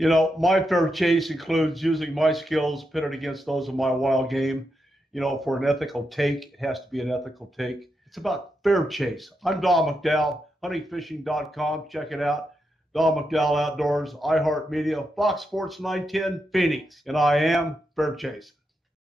You know, my fair chase includes using my skills pitted against those of my wild game. You know, for an ethical take, it has to be an ethical take. It's about fair chase. I'm Don McDowell, huntingfishing.com. Check it out. Don McDowell Outdoors, iHeartMedia, Fox Sports 910, Phoenix. And I am Fair Chase.